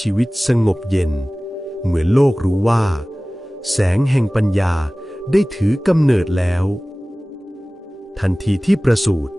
ชีวิตสงบเย็น เหมือนโลกรู้ว่า แสงแห่งปัญญาได้ถือกำเนิดแล้ว ทันทีที่ประสูติ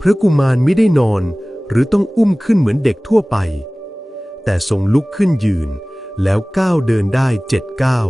พระกุมารไม่ได้นอนหรือต้องอุ้มขึ้นเหมือนเด็กทั่วไป แต่ทรงลุกขึ้นยืนแล้วก้าวเดินได้เจ็ดก้าว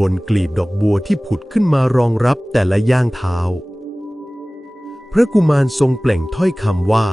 บนกลีบดอกบัวที่ผุดขึ้นมารองรับแต่ละย่างเท้า พระกุมารทรงเปล่งถ้อยคำว่า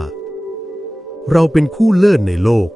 เราเป็นคู่เลิศในโลก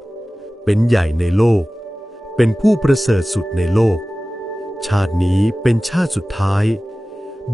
เป็นใหญ่ในโลก เป็นผู้ประเสริฐสุดในโลก ชาตินี้เป็นชาติสุดท้าย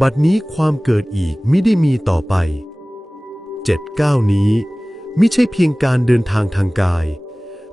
บัดนี้ความเกิดอีกไม่ได้มีต่อไปเจ็ดก้าวนี้ไม่ใช่เพียงการเดินทางทางกาย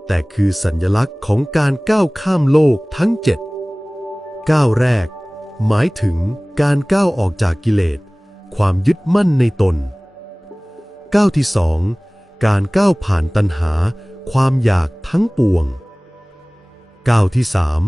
แต่คือสัญลักษณ์ของการก้าวข้ามโลกทั้งเจ็ดก้าวแรก หมายถึงการก้าวออกจากกิเลส ความยึดมั่นในตนก้าวที่สอง การก้าวผ่านตัณหาความอยากทั้งปวงก้าวที่สาม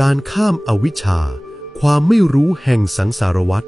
การข้ามอาวิชชา ความไม่รู้แห่งสังสารวัฏ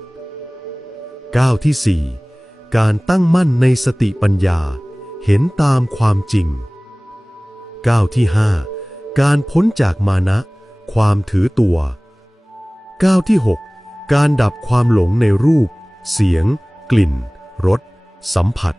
ก้าวที่สี่การตั้งมั่นในสติปัญญา เห็นตามความจริงก้าวที่ห้าการพ้นจากมานะ ความถือตัวก้าวที่หกการดับความหลงในรูป เสียง กลิ่นรสสัมผัส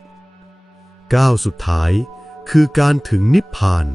ก้าวสุดท้าย คือการถึงนิพพาน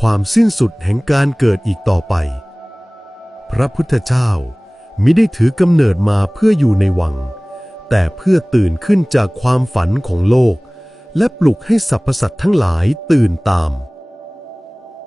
ความสิ้นสุดแห่งการเกิดอีกต่อไป พระพุทธเจ้ามิได้ถือกำเนิดมาเพื่ออยู่ในวัง แต่เพื่อตื่นขึ้นจากความฝันของโลก และปลุกให้สรรพสัตว์ทั้งหลายตื่นตาม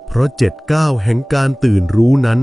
เพราะเจ็ดก้าวแห่งการตื่นรู้นั้น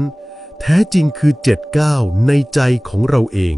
แท้จริงคือเจ็ดก้าวในใจของเราเอง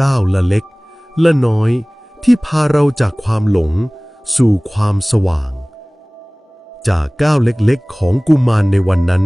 ก้าวละเล็ก ละน้อยที่พาเราจากความหลง สู่ความสว่าง จากก้าวเล็กๆ ของกุมารในวันนั้น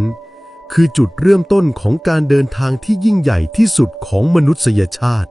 คือจุดเริ่มต้นของการเดินทางที่ยิ่งใหญ่ที่สุดของมนุษยชาติ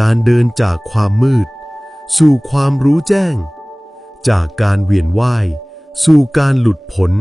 การเดินจากความมืด สู่ความรู้แจ้ง จากการเวียนว่าย สู่การหลุดพ้น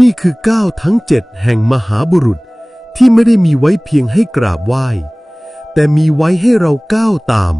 นี่คือก้าวทั้งเจ็ดแห่งมหาบุรุษที่ไม่ได้มีไว้เพียงให้กราบไหว้ แต่มีไว้ให้เราก้าวตาม